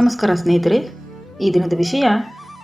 ನಮಸ್ಕಾರ ಸ್ನೇಹಿತರೆ. ಈ ದಿನದ ವಿಷಯ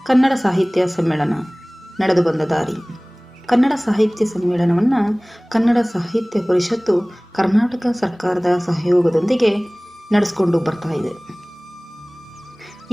ಕನ್ನಡ ಸಾಹಿತ್ಯ ಸಮ್ಮೇಳನ. ನಡೆದು ಬಂದ ದಾರಿ. ಕನ್ನಡ ಸಾಹಿತ್ಯ ಸಮ್ಮೇಳನವನ್ನು ಕನ್ನಡ ಸಾಹಿತ್ಯ ಪರಿಷತ್ತು ಕರ್ನಾಟಕ ಸರ್ಕಾರದ ಸಹಯೋಗದೊಂದಿಗೆ ನಡೆಸಿಕೊಂಡು ಬರ್ತಾ ಇದೆ.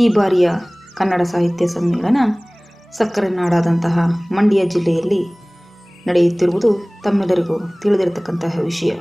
ಈ ಬಾರಿಯ ಕನ್ನಡ ಸಾಹಿತ್ಯ ಸಮ್ಮೇಳನ ಸಕ್ಕರೆ ನಾಡಾದಂತಹ ಮಂಡ್ಯ ಜಿಲ್ಲೆಯಲ್ಲಿ ನಡೆಯುತ್ತಿರುವುದು ತಮ್ಮೆಲ್ಲರಿಗೂ ತಿಳಿದಿರತಕ್ಕಂತಹ ವಿಷಯ.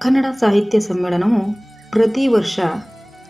ಕನ್ನಡ ಸಾಹಿತ್ಯ ಸಮ್ಮೇಳನವು ಪ್ರತಿ ವರ್ಷ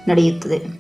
ನಡೆಯುತ್ತದೆ.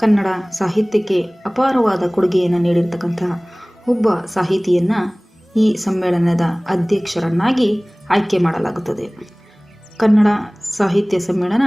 ಕನ್ನಡ ಸಾಹಿತ್ಯಕ್ಕೆ ಅಪಾರವಾದ ಕೊಡುಗೆಯನ್ನು ನೀಡಿರ್ತಕ್ಕಂತಹ ಒಬ್ಬ ಸಾಹಿತಿಯನ್ನು ಈ ಸಮ್ಮೇಳನದ ಅಧ್ಯಕ್ಷರನ್ನಾಗಿ ಆಯ್ಕೆ ಮಾಡಲಾಗುತ್ತದೆ. ಕನ್ನಡ ಸಾಹಿತ್ಯ ಸಮ್ಮೇಳನ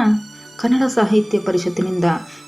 ಕನ್ನಡ ಸಾಹಿತ್ಯ ಪರಿಷತ್ತಿನಿಂದ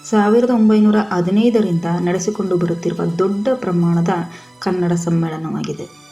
ಸಾವಿರದ ಒಂಬೈನೂರ ಹದಿನೈದರಿಂದ ನಡೆಸಿಕೊಂಡು ಬರುತ್ತಿರುವ ದೊಡ್ಡ ಪ್ರಮಾಣದ ಕನ್ನಡ ಸಮ್ಮೇಳನವಾಗಿದೆ.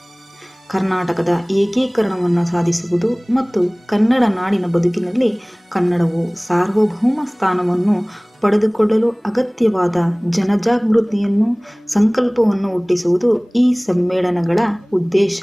ಕರ್ನಾಟಕದ ಏಕೀಕರಣವನ್ನು ಸಾಧಿಸುವುದು ಮತ್ತು ಕನ್ನಡ ನಾಡಿನ ಬದುಕಿನಲ್ಲಿ ಕನ್ನಡವು ಸಾರ್ವಭೌಮ ಸ್ಥಾನವನ್ನು ಪಡೆದುಕೊಳ್ಳಲು ಅಗತ್ಯವಾದ ಜನಜಾಗೃತಿಯನ್ನು, ಸಂಕಲ್ಪವನ್ನು ಹುಟ್ಟಿಸುವುದು ಈ ಸಮ್ಮೇಳನಗಳ ಉದ್ದೇಶ.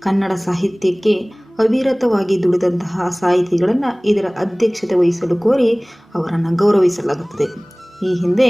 ಕನ್ನಡ ಸಾಹಿತ್ಯಕ್ಕೆ ಅವಿರತವಾಗಿ ದುಡಿದಂತಹ ಸಾಹಿತಿಗಳನ್ನು ಇದರ ಅಧ್ಯಕ್ಷತೆ ವಹಿಸಲು ಕೋರಿ ಅವರನ್ನು ಗೌರವಿಸಲಾಗುತ್ತದೆ. ಈ ಹಿಂದೆ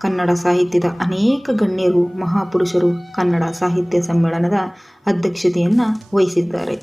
ಕನ್ನಡ ಸಾಹಿತ್ಯದ ಅನೇಕ ಗಣ್ಯರು ಮಹಾಪುರುಷರು ಕನ್ನಡ ಸಾಹಿತ್ಯ ಸಮ್ಮೇಳನದ ಅಧ್ಯಕ್ಷತೆಯನ್ನು ವಹಿಸಿದ್ದಾರೆ.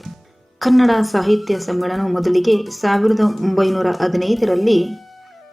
ಕನ್ನಡ ಸಾಹಿತ್ಯ ಸಮ್ಮೇಳನ ಮೊದಲಿಗೆ ಸಾವಿರದ ಒಂಬೈನೂರ ಹದಿನೈದರಲ್ಲಿ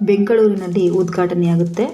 ಬೆಂಗಳೂರಿನಲ್ಲಿ ಉದ್ಘಾಟನೆಯಾಗುತ್ತೆ.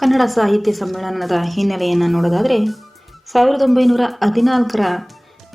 ಕನ್ನಡ ಸಾಹಿತ್ಯ ಸಮ್ಮೇಳನದ ಹಿನ್ನೆಲೆಯನ್ನು ನೋಡೋದಾದರೆ, ಸಾವಿರದ ಒಂಬೈನೂರ ಹದಿನಾಲ್ಕರ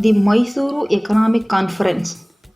ದಿ ಮೈಸೂರು ಎಕನಾಮಿಕ್ ಕಾನ್ಫರೆನ್ಸ್,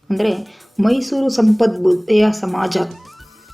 ಅಂದರೆ ಮೈಸೂರು ಸಂಪದ್ಭುತೆಯ ಸಮಾಜ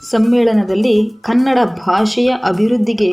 ಸಮ್ಮೇಳನದಲ್ಲಿ ಕನ್ನಡ ಭಾಷೆಯ ಅಭಿವೃದ್ಧಿಗೆ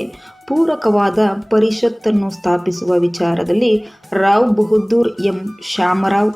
ಪೂರಕವಾದ ಪರಿಷತ್ತನ್ನು ಸ್ಥಾಪಿಸುವ ವಿಚಾರದಲ್ಲಿ ರಾವ್ ಬಹದ್ದೂರ್ ಎಂ. ಶ್ಯಾಮರಾವ್,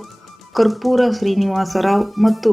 ಕರ್ಪೂರ ಶ್ರೀನಿವಾಸರಾವ್ ಮತ್ತು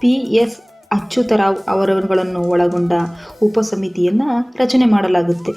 ಪಿ. ಎಸ್. ಅಚ್ಯುತರಾವ್ ಅವರುಗಳನ್ನು ಒಳಗೊಂಡ ಉಪಸಮಿತಿಯನ್ನು ರಚನೆ ಮಾಡಲಾಗುತ್ತೆ.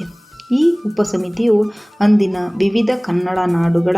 ಈ ಉಪಸಮಿತಿಯು ಅಂದಿನ ವಿವಿಧ ಕನ್ನಡ ನಾಡುಗಳ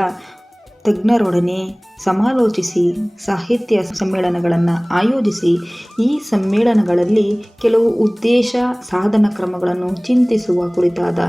ತಜ್ಞರೊಡನೆ ಸಮಾಲೋಚಿಸಿ ಸಾಹಿತ್ಯ ಸಮ್ಮೇಳನಗಳನ್ನು ಆಯೋಜಿಸಿ, ಈ ಸಮ್ಮೇಳನಗಳಲ್ಲಿ ಕೆಲವು ಉದ್ದೇಶ, ಸಾಧನ ಕ್ರಮಗಳನ್ನು ಚಿಂತಿಸುವ ಕುರಿತಾದ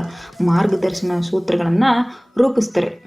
ಮಾರ್ಗದರ್ಶನ ಸೂತ್ರಗಳನ್ನು ರೂಪಿಸ್ತಾರೆ.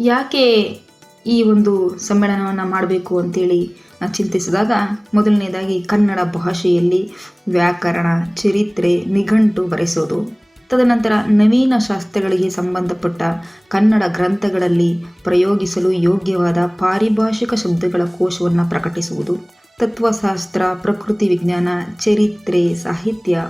ಯಾಕೆ ಈ ಒಂದು ಸಮ್ಮೇಳನವನ್ನು ಮಾಡಬೇಕು ಅಂತೇಳಿ ಚಿಂತಿಸಿದಾಗ ಮೊದಲನೇದಾಗಿ ಕನ್ನಡ ಭಾಷೆಯಲ್ಲಿ ವ್ಯಾಕರಣ, ಚರಿತ್ರೆ, ನಿಘಂಟು ಬರೆಸೋದು. ತದನಂತರ ನವೀನ ಶಾಸ್ತ್ರಗಳಿಗೆ ಸಂಬಂಧಪಟ್ಟ ಕನ್ನಡ ಗ್ರಂಥಗಳಲ್ಲಿ ಪ್ರಯೋಗಿಸಲು ಯೋಗ್ಯವಾದ ಪಾರಿಭಾಷಿಕ ಶಬ್ದಗಳ ಕೋಶವನ್ನು ಪ್ರಕಟಿಸುವುದು. ತತ್ವಶಾಸ್ತ್ರ, ಪ್ರಕೃತಿ ವಿಜ್ಞಾನ, ಚರಿತ್ರೆ, ಸಾಹಿತ್ಯ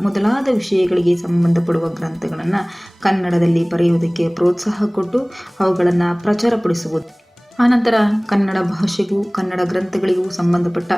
ಮೊದಲಾದ ವಿಷಯಗಳಿಗೆ ಸಂಬಂಧಪಡುವ ಗ್ರಂಥಗಳನ್ನು ಕನ್ನಡದಲ್ಲಿ ಬರೆಯುವುದಕ್ಕೆ ಪ್ರೋತ್ಸಾಹ ಕೊಟ್ಟು ಅವುಗಳನ್ನು ಪ್ರಚಾರಪಡಿಸುವುದು. ಆನಂತರ ಕನ್ನಡ ಭಾಷೆಗೂ ಕನ್ನಡ ಗ್ರಂಥಗಳಿಗೂ ಸಂಬಂಧಪಟ್ಟ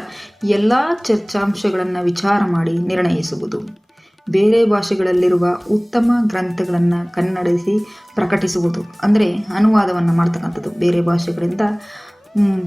ಎಲ್ಲ ಚರ್ಚಾಂಶಗಳನ್ನು ವಿಚಾರ ಮಾಡಿ ನಿರ್ಣಯಿಸುವುದು. ಬೇರೆ ಭಾಷೆಗಳಲ್ಲಿರುವ ಉತ್ತಮ ಗ್ರಂಥಗಳನ್ನು ಕನ್ನಡಿಸಿ ಪ್ರಕಟಿಸುವುದು. ಅಂದರೆ ಅನುವಾದವನ್ನು ಮಾಡ್ತಕ್ಕಂಥದ್ದು ಬೇರೆ ಭಾಷೆಗಳಿಂದ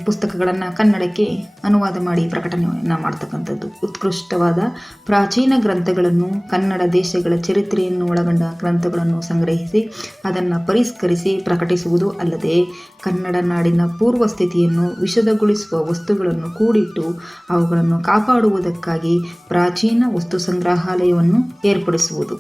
ಪುಸ್ತಕಗಳನ್ನು ಕನ್ನಡಕ್ಕೆ ಅನುವಾದ ಮಾಡಿ ಪ್ರಕಟಣೆಯನ್ನು ಮಾಡ್ತಕ್ಕಂಥದ್ದು. ಉತ್ಕೃಷ್ಟವಾದ ಪ್ರಾಚೀನ ಗ್ರಂಥಗಳನ್ನು, ಕನ್ನಡ ದೇಶಗಳ ಚರಿತ್ರೆಯನ್ನು ಒಳಗೊಂಡ ಗ್ರಂಥಗಳನ್ನು ಸಂಗ್ರಹಿಸಿ ಅದನ್ನು ಪರಿಷ್ಕರಿಸಿ ಪ್ರಕಟಿಸುವುದು ಅಲ್ಲದೆ ಕನ್ನಡ ನಾಡಿನ ಪೂರ್ವ ಸ್ಥಿತಿಯನ್ನು ವಿಷದಗೊಳಿಸುವ ವಸ್ತುಗಳನ್ನು ಕೂಡಿಟ್ಟು ಅವುಗಳನ್ನು ಕಾಪಾಡುವುದಕ್ಕಾಗಿ ಪ್ರಾಚೀನ ವಸ್ತು ಸಂಗ್ರಹಾಲಯವನ್ನು ಏರ್ಪಡಿಸುವುದು.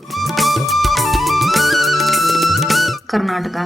ಕರ್ನಾಟಕ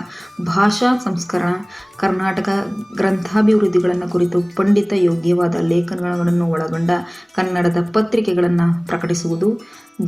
ಭಾಷಾ ಸಂಸ್ಕರಣ, ಕರ್ನಾಟಕ ಗ್ರಂಥಾಭಿವೃದ್ಧಿಗಳನ್ನು ಕುರಿತು ಪಂಡಿತ ಯೋಗ್ಯವಾದ ಲೇಖನಗಳನ್ನು ಒಳಗೊಂಡ ಕನ್ನಡದ ಪತ್ರಿಕೆಗಳನ್ನು ಪ್ರಕಟಿಸುವುದು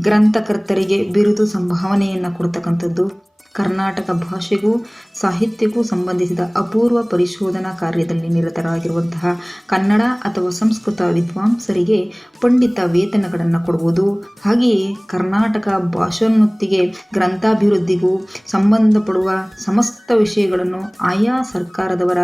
ಗ್ರಂಥಕರ್ತರಿಗೆ ಬಿರುದು ಸಂಭಾವನೆಯನ್ನು ಕೊಡ್ತಕ್ಕಂಥದ್ದು. ಕರ್ನಾಟಕ ಭಾಷೆಗೂ ಸಾಹಿತ್ಯಕ್ಕೂ ಸಂಬಂಧಿಸಿದ ಅಪೂರ್ವ ಪರಿಶೋಧನಾ ಕಾರ್ಯದಲ್ಲಿ ನಿರತರಾಗಿರುವಂತಹ ಕನ್ನಡ ಅಥವಾ ಸಂಸ್ಕೃತ ವಿದ್ವಾಂಸರಿಗೆ ಪಂಡಿತ ವೇತನಗಳನ್ನು ಕೊಡುವುದು ಹಾಗೆಯೇ ಕರ್ನಾಟಕ ಭಾಷೋನ್ನತಿಗೆ ಗ್ರಂಥಾಭಿವೃದ್ಧಿಗೂ ಸಂಬಂಧಪಡುವ ಸಮಸ್ತ ವಿಷಯಗಳನ್ನು ಆಯಾ ಸರ್ಕಾರದವರ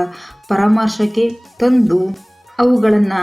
ಪರಾಮರ್ಶಕ್ಕೆ ತಂದು ಅವುಗಳನ್ನು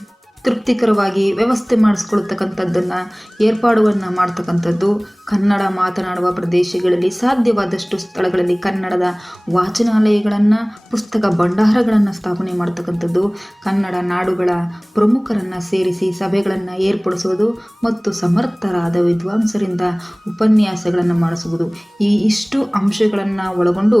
ತೃಪ್ತಿಕರವಾಗಿ ವ್ಯವಸ್ಥೆ ಮಾಡಿಸ್ಕೊಳ್ತಕ್ಕಂಥದ್ದನ್ನು ಏರ್ಪಾಡುವನ್ನು ಮಾಡ್ತಕ್ಕಂಥದ್ದು ಕನ್ನಡ ಮಾತನಾಡುವ ಪ್ರದೇಶಗಳಲ್ಲಿ ಸಾಧ್ಯವಾದಷ್ಟು ಸ್ಥಳಗಳಲ್ಲಿ ಕನ್ನಡದ ವಾಚನಾಲಯಗಳನ್ನು, ಪುಸ್ತಕ ಭಂಡಾರಗಳನ್ನು ಸ್ಥಾಪನೆ ಮಾಡ್ತಕ್ಕಂಥದ್ದು, ಕನ್ನಡ ನಾಡುಗಳ ಪ್ರಮುಖರನ್ನು ಸೇರಿಸಿ ಸಭೆಗಳನ್ನು ಏರ್ಪಡಿಸುವುದು ಮತ್ತು ಸಮರ್ಥರಾದ ವಿದ್ವಾಂಸರಿಂದ ಉಪನ್ಯಾಸಗಳನ್ನು ಮಾಡಿಸುವುದು. ಈ ಇಷ್ಟು ಅಂಶಗಳನ್ನು ಒಳಗೊಂಡು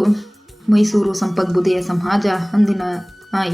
ಮೈಸೂರು ಸಂಪದ್ಬುದೆಯ ಸಮಾಜ ಅಂದಿನ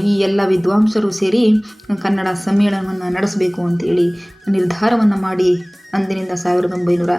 ಈ ಎಲ್ಲ ವಿದ್ವಾಂಸರು ಸೇರಿ ಕನ್ನಡ ಸಮ್ಮೇಳನವನ್ನು ನಡೆಸಬೇಕು ಅಂತೇಳಿ ನಿರ್ಧಾರವನ್ನು ಮಾಡಿ ಅಂದಿನಿಂದ ಸಾವಿರದ ಒಂಬೈನೂರ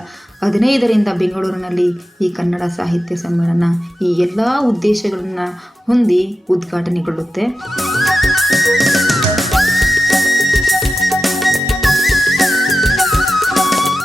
ಹದಿನೈದರಿಂದ ಬೆಂಗಳೂರಿನಲ್ಲಿ ಈ ಕನ್ನಡ ಸಾಹಿತ್ಯ ಸಮ್ಮೇಳನ ಈ ಎಲ್ಲ ಉದ್ದೇಶಗಳನ್ನು ಹೊಂದಿ ಉದ್ಘಾಟನೆಗೊಳ್ಳುತ್ತೆ.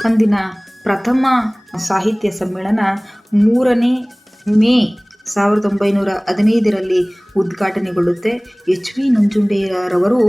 ಅಂದಿನ ಪ್ರಥಮ ಸಾಹಿತ್ಯ ಸಮ್ಮೇಳನ ಮೂರನೇ ಮೇ ಸಾವಿರದ ಒಂಬೈನೂರ ಹದಿನೈದರಲ್ಲಿ ಉದ್ಘಾಟನೆಗೊಳ್ಳುತ್ತೆ. ಎಚ್ ವಿ ನಂಜುಂಡೇರವರು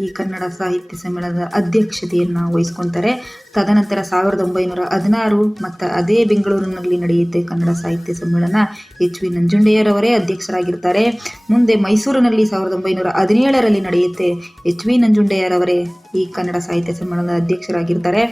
ಈ ಕನ್ನಡ ಸಾಹಿತ್ಯ ಸಮ್ಮೇಳನದ ಅಧ್ಯಕ್ಷತೆಯನ್ನು ವಹಿಸ್ಕೊತಾರೆ. ತದನಂತರ ಸಾವಿರದ ಒಂಬೈನೂರ ಹದಿನಾರು ಮತ್ತು ಅದೇ ಬೆಂಗಳೂರಿನಲ್ಲಿ ನಡೆಯುತ್ತೆ ಕನ್ನಡ ಸಾಹಿತ್ಯ ಸಮ್ಮೇಳನ. ಎಚ್ ವಿ ನಂಜುಂಡೆಯರವರೇ ಅಧ್ಯಕ್ಷರಾಗಿರ್ತಾರೆ. ಮುಂದೆ ಮೈಸೂರಿನಲ್ಲಿ ಸಾವಿರದ ಒಂಬೈನೂರ ಹದಿನೇಳರಲ್ಲಿ ನಡೆಯುತ್ತೆ ಎಚ್ ವಿ ನಂಜುಂಡೆಯರವರೇ ಈ ಕನ್ನಡ ಸಾಹಿತ್ಯ ಸಮ್ಮೇಳನದ ಅಧ್ಯಕ್ಷರಾಗಿರ್ತಾರೆ.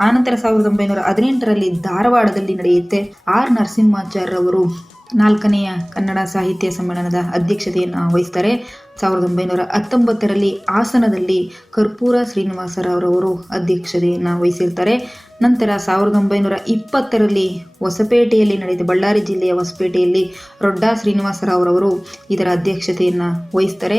ಆನಂತರ ಸಾವಿರದ ಒಂಬೈನೂರ ಹದಿನೆಂಟರಲ್ಲಿ ಧಾರವಾಡದಲ್ಲಿ ನಡೆಯುತ್ತೆ ಆರ್ ನರಸಿಂಹಾಚಾರ್ಯರವರು ನಾಲ್ಕನೆಯ ಕನ್ನಡ ಸಾಹಿತ್ಯ ಸಮ್ಮೇಳನದ ಅಧ್ಯಕ್ಷತೆಯನ್ನು ವಹಿಸ್ತಾರೆ. ಸಾವಿರದ ಒಂಬೈನೂರ ಹತ್ತೊಂಬತ್ತರಲ್ಲಿ ಹಾಸನದಲ್ಲಿ ಕರ್ಪೂರ ಶ್ರೀನಿವಾಸರವರವರು ಅಧ್ಯಕ್ಷತೆಯನ್ನು ವಹಿಸಿರ್ತಾರೆ. ನಂತರ ಸಾವಿರದ ಒಂಬೈನೂರ ಇಪ್ಪತ್ತರಲ್ಲಿ ಹೊಸಪೇಟೆಯಲ್ಲಿ ನಡೆದ ಬಳ್ಳಾರಿ ಜಿಲ್ಲೆಯ ಹೊಸಪೇಟೆಯಲ್ಲಿ ರೊಡ್ಡಾ ಶ್ರೀನಿವಾಸರಾವ್ರವರು ಇದರ ಅಧ್ಯಕ್ಷತೆಯನ್ನು ವಹಿಸ್ತಾರೆ.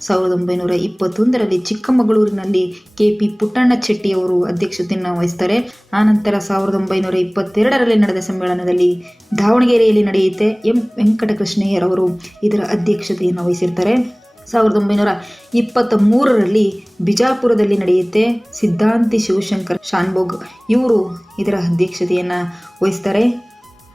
ಸಾವಿರದ ಒಂಬೈನೂರ ಇಪ್ಪತ್ತೊಂದರಲ್ಲಿ ಚಿಕ್ಕಮಗಳೂರಿನಲ್ಲಿ ಕೆ ಪಿ ಪುಟ್ಟಣ್ಣ ಚೆಟ್ಟಿಯವರು ಅಧ್ಯಕ್ಷತೆಯನ್ನು ವಹಿಸ್ತಾರೆ. ಆನಂತರ ಸಾವಿರದ ಒಂಬೈನೂರ ಇಪ್ಪತ್ತೆರಡರಲ್ಲಿ ನಡೆದ ಸಮ್ಮೇಳನದಲ್ಲಿ ದಾವಣಗೆರೆಯಲ್ಲಿ ನಡೆಯುತ್ತೆ ಎಂ ವೆಂಕಟಕೃಷ್ಣಯ್ಯರವರು ಇದರ ಅಧ್ಯಕ್ಷತೆಯನ್ನು ವಹಿಸಿರ್ತಾರೆ. ಸಾವಿರದ ಒಂಬೈನೂರ ಇಪ್ಪತ್ತ ಮೂರರಲ್ಲಿ ಬಿಜಾಪುರದಲ್ಲಿ ನಡೆಯುತ್ತೆ ಸಿದ್ಧಾಂತಿ ಶಿವಶಂಕರ್ ಶಾನ್ಭೋಗ್. ಇವರು ಇದರ ಅಧ್ಯಕ್ಷತೆಯನ್ನು ವಹಿಸ್ತಾರೆ.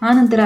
ಆನಂತರ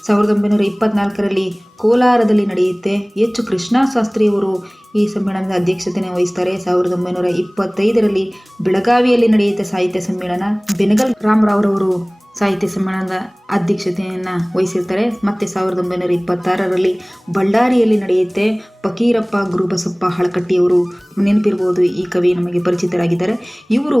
ಸಾವಿರದ ಒಂಬೈನೂರ ಇಪ್ಪತ್ನಾಲ್ಕರಲ್ಲಿ ಕೋಲಾರದಲ್ಲಿ ನಡೆಯುತ್ತೆ ಎಚ್ ಕೃಷ್ಣಶಾಸ್ತ್ರಿಯವರು ಈ ಸಮ್ಮೇಳನದ ಅಧ್ಯಕ್ಷತೆಯನ್ನು ವಹಿಸ್ತಾರೆ. ಸಾವಿರದ ಒಂಬೈನೂರ ಇಪ್ಪತ್ತೈದರಲ್ಲಿ ಬೆಳಗಾವಿಯಲ್ಲಿ ನಡೆಯುತ್ತೆ ಸಾಹಿತ್ಯ ಸಮ್ಮೇಳನ. ಬೆನಗಲ್ ರಾಮರಾವ್ರವರು ಸಾಹಿತ್ಯ ಸಮ್ಮೇಳನದ ಅಧ್ಯಕ್ಷತೆಯನ್ನು ವಹಿಸಿರ್ತಾರೆ. ಮತ್ತು ಸಾವಿರದ ಒಂಬೈನೂರ ಇಪ್ಪತ್ತಾರರಲ್ಲಿ ಬಳ್ಳಾರಿಯಲ್ಲಿ ನಡೆಯುತ್ತೆ ಫಕೀರಪ್ಪ ಗುರುಬಸಪ್ಪ ಹಳಕಟ್ಟಿಯವರು. ನೆನಪಿರ್ಬೋದು, ಈ ಕವಿ ನಮಗೆ ಪರಿಚಿತರಾಗಿದ್ದಾರೆ. ಇವರು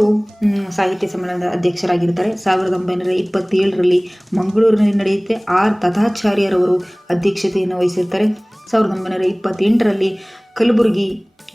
ಸಾಹಿತ್ಯ ಸಮ್ಮೇಳನದ ಅಧ್ಯಕ್ಷರಾಗಿರ್ತಾರೆ. ಸಾವಿರದ ಒಂಬೈನೂರ ಇಪ್ಪತ್ತೇಳರಲ್ಲಿ ಮಂಗಳೂರಿನಲ್ಲಿ ನಡೆಯುತ್ತೆ. ಆರ್. ತಥಾಚಾರ್ಯರವರು ಅಧ್ಯಕ್ಷತೆಯನ್ನು ವಹಿಸಿರ್ತಾರೆ. ಸಾವಿರದ ಒಂಬೈನೂರ ಇಪ್ಪತ್ತೆಂಟರಲ್ಲಿ ಕಲಬುರಗಿ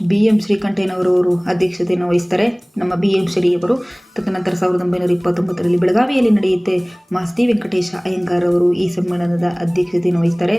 ಬಿ ಎಂ ಶ್ರೀಕಂಠಯ್ಯನವರವರು ಅಧ್ಯಕ್ಷತೆಯನ್ನು ವಹಿಸ್ತಾರೆ ನಮ್ಮ ಬಿ ಎಂ ಶ್ರೀಯವರು ತದನಂತರ ಸಾವಿರದ ಒಂಬೈನೂರ ಇಪ್ಪತ್ತೊಂಬತ್ತರಲ್ಲಿ ಬೆಳಗಾವಿಯಲ್ಲಿ ನಡೆಯುತ್ತೆ. ಮಾಸ್ತಿ ವೆಂಕಟೇಶ ಅಯ್ಯಂಗಾರ್ ಅವರು ಈ ಸಮ್ಮೇಳನದ ಅಧ್ಯಕ್ಷತೆಯನ್ನು ವಹಿಸ್ತಾರೆ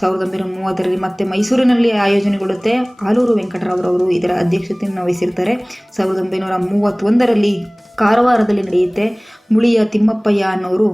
ಸಾವಿರದ ಒಂಬೈನೂರ ಮೂವತ್ತರಲ್ಲಿ ಮತ್ತೆ ಮೈಸೂರಿನಲ್ಲಿ ಆಯೋಜನೆಗೊಳ್ಳುತ್ತೆ. ಆಲೂರು ವೆಂಕಟರಾವ್ರವರು ಇದರ ಅಧ್ಯಕ್ಷತೆಯನ್ನು ವಹಿಸಿರ್ತಾರೆ. ಸಾವಿರದ ಒಂಬೈನೂರ ಮೂವತ್ತೊಂದರಲ್ಲಿ ಕಾರವಾರದಲ್ಲಿ ನಡೆಯುತ್ತೆ. ಮುಳಿಯ ತಿಮ್ಮಪ್ಪಯ್ಯ ಅನ್ನೋರು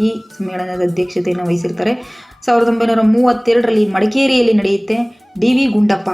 ಈ ಸಮ್ಮೇಳನದ ಅಧ್ಯಕ್ಷತೆಯನ್ನು ವಹಿಸಿರ್ತಾರೆ. ಸಾವಿರದ ಒಂಬೈನೂರ ಮೂವತ್ತೆರಡರಲ್ಲಿ ಮಡಿಕೇರಿಯಲ್ಲಿ ನಡೆಯುತ್ತೆ. ಡಿ ವಿ ಗುಂಡಪ್ಪ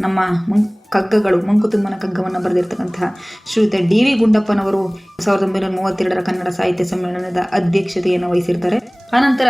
ನಮ್ಮ ಮಂ ಕಗ್ಗಗಳು, ಮಂಕುತಿಮ್ಮನ ಕಗ್ಗವನ್ನು ಬರೆದಿರ್ತಕ್ಕಂತಹ ಶ್ರೀಯುತ ಡಿ ವಿ ಗುಂಡಪ್ಪನವರು ಸಾವಿರದ ಒಂಬೈನೂರ ಮೂವತ್ತೆರಡರ ಕನ್ನಡ ಸಾಹಿತ್ಯ ಸಮ್ಮೇಳನದ ಅಧ್ಯಕ್ಷತೆಯನ್ನು ವಹಿಸಿರ್ತಾರೆ. ಆನಂತರ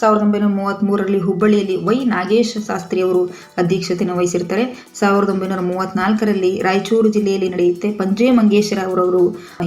ಸಾವಿರದ ಒಂಬೈನೂರ ಮೂವತ್ತ್ಮೂರರಲ್ಲಿ ಹುಬ್ಬಳ್ಳಿಯಲ್ಲಿ ವೈ ನಾಗೇಶ್ ಶಾಸ್ತ್ರಿಯವರು ಅಧ್ಯಕ್ಷತೆಯನ್ನು ವಹಿಸಿರ್ತಾರೆ. ಸಾವಿರದ ಒಂಬೈನೂರ ಮೂವತ್ತ್ನಾಲ್ಕರಲ್ಲಿ ರಾಯಚೂರು ಜಿಲ್ಲೆಯಲ್ಲಿ ನಡೆಯುತ್ತೆ. ಪಂಜೆ ಮಂಗೇಶ್ವರ ಅವರವರು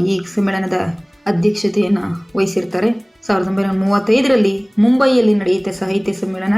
ಈ ಸಮ್ಮೇಳನದ ಅಧ್ಯಕ್ಷತೆಯನ್ನು ವಹಿಸಿರ್ತಾರೆ. ಸಾವಿರದ ಒಂಬೈನೂರ ಮೂವತ್ತೈದರಲ್ಲಿ ಮುಂಬೈಯಲ್ಲಿ ನಡೆಯುತ್ತೆ ಸಾಹಿತ್ಯ ಸಮ್ಮೇಳನ.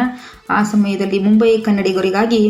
ಆ ಸಮಯದಲ್ಲಿ ಮುಂಬೈ ಕನ್ನಡಿಗರಿಗಾಗಿ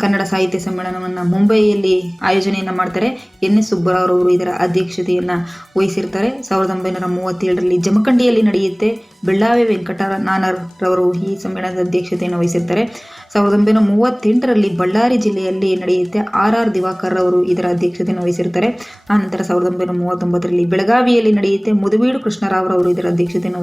ಕನ್ನಡ ಸಾಹಿತ್ಯ ಸಮ್ಮೇಳನವನ್ನು ಮುಂಬೈಯಲ್ಲಿ ಆಯೋಜನೆಯನ್ನು ಮಾಡ್ತಾರೆ. ಎನ್ ಎಸ್ ಸುಬ್ಬರಾವ್ರವರು ಇದರ ಅಧ್ಯಕ್ಷತೆಯನ್ನು ವಹಿಸಿರ್ತಾರೆ. ಸಾವಿರದ ಒಂಬೈನೂರ ಮೂವತ್ತೇಳರಲ್ಲಿ ಜಮಖಂಡಿಯಲ್ಲಿ ನಡೆಯುತ್ತೆ. ಬೆಳ್ಳಾವಿ ವೆಂಕಟನಾನರವರು ಈ ಸಮ್ಮೇಳನದ ಅಧ್ಯಕ್ಷತೆಯನ್ನು ವಹಿಸಿರ್ತಾರೆ. ಸಾವಿರದ ಒಂಬೈನೂರ ಮೂವತ್ತೆಂಟರಲ್ಲಿ ಬಳ್ಳಾರಿ ಜಿಲ್ಲೆಯಲ್ಲಿ ನಡೆಯುತ್ತೆ ಆರ್ ಆರ್ ದಿವಾಕರ್ ಅವರು ಇದರ ಅಧ್ಯಕ್ಷತೆಯನ್ನು ವಹಿಸಿರ್ತಾರೆ. ಆನಂತರ ಸಾವಿರದ ಒಂಬೈನೂರ ಮೂವತ್ತೊಂಬತ್ತರಲ್ಲಿ ಬೆಳಗಾವಿಯಲ್ಲಿ ನಡೆಯುತ್ತೆ ಮುದುವೀಡು ಕೃಷ್ಣರಾವ್ರವರು ಇದರ ಅಧ್ಯಕ್ಷತೆಯನ್ನು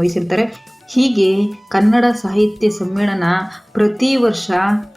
ವಹಿಸಿರ್ತಾರೆ. ಹೀಗೆ ಕನ್ನಡ ಸಾಹಿತ್ಯ ಸಮ್ಮೇಳನ ಪ್ರತಿ ವರ್ಷ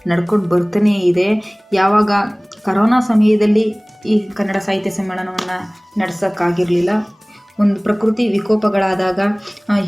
ನಡ್ಕೊಂಡು ಬರ್ತಾನೇ ಇದೆ. ಯಾವಾಗ ಕರೋನಾ ಸಮಯದಲ್ಲಿ ಈ ಕನ್ನಡ ಸಾಹಿತ್ಯ ಸಮ್ಮೇಳನವನ್ನು ನಡೆಸೋಕ್ಕಾಗಿರಲಿಲ್ಲ. ಒಂದು ಪ್ರಕೃತಿ ವಿಕೋಪಗಳಾದಾಗ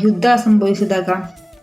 ಯುದ್ಧ ಸಂಭವಿಸಿದಾಗ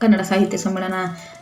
ಕನ್ನಡ ಸಾಹಿತ್ಯ ಸಮ್ಮೇಳನ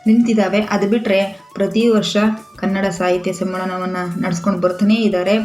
ನಿಂತಿದ್ದಾವೆ. ಅದು ಬಿಟ್ಟರೆ ಪ್ರತಿ ವರ್ಷ ಕನ್ನಡ ಸಾಹಿತ್ಯ ಸಮ್ಮೇಳನವನ್ನು ನಡೆಸ್ಕೊಂಡು ಬರ್ತಾನೇ ಇದ್ದಾರೆ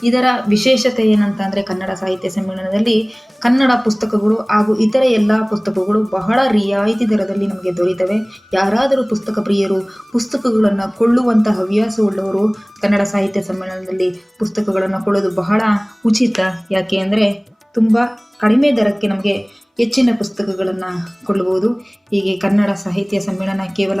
ಇದರ ವಿಶೇಷತೆ ಏನಂತ ಅಂದರೆ ಕನ್ನಡ ಸಾಹಿತ್ಯ ಸಮ್ಮೇಳನದಲ್ಲಿ ಕನ್ನಡ ಪುಸ್ತಕಗಳು ಹಾಗೂ ಇತರ ಎಲ್ಲ ಪುಸ್ತಕಗಳು ಬಹಳ ರಿಯಾಯಿತಿ ದರದಲ್ಲಿ ನಮಗೆ ದೊರೀತವೆ. ಯಾರಾದರೂ ಪುಸ್ತಕ ಪ್ರಿಯರು, ಪುಸ್ತಕಗಳನ್ನು ಹವ್ಯಾಸ ಹವ್ಯಾಸವುಳ್ಳವರು ಕನ್ನಡ ಸಾಹಿತ್ಯ ಸಮ್ಮೇಳನದಲ್ಲಿ ಪುಸ್ತಕಗಳನ್ನು ಕೊಳ್ಳೋದು ಬಹಳ ಉಚಿತ. ಯಾಕೆ ಅಂದರೆ ತುಂಬ ಕಡಿಮೆ ದರಕ್ಕೆ ನಮಗೆ ಹೆಚ್ಚಿನ ಪುಸ್ತಕಗಳನ್ನು ಕೊಳ್ಳಬಹುದು. ಹೀಗೆ ಕನ್ನಡ ಸಾಹಿತ್ಯ ಸಮ್ಮೇಳನ ಕೇವಲ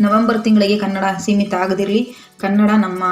ನವೆಂಬರ್ ತಿಂಗಳಿಗೆ ಕನ್ನಡ ಸೀಮಿತ ಆಗದಿರಲಿ, ಕನ್ನಡ ನಮ್ಮ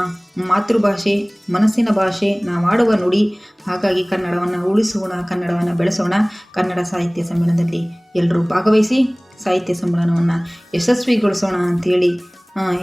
ಮಾತೃಭಾಷೆ, ಮನಸ್ಸಿನ ಭಾಷೆ ನಾವಾಡುವ ನುಡಿ, ಹಾಗಾಗಿ ಕನ್ನಡವನ್ನು ಉಳಿಸೋಣ, ಕನ್ನಡವನ್ನು ಬೆಳೆಸೋಣ, ಕನ್ನಡ ಸಾಹಿತ್ಯ ಸಮ್ಮೇಳನದಲ್ಲಿ ಎಲ್ಲರೂ ಭಾಗವಹಿಸಿ ಸಾಹಿತ್ಯ ಸಮ್ಮೇಳನವನ್ನು ಯಶಸ್ವಿಗೊಳಿಸೋಣ ಅಂತೇಳಿ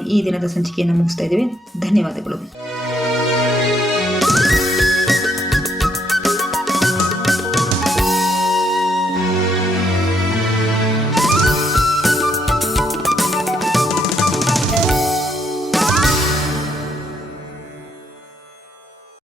ಈ ದಿನದ ಸಂಚಿಕೆಯನ್ನು ಮುಗಿಸ್ತಾ ಇದ್ದೇವೆ. ಧನ್ಯವಾದಗಳು.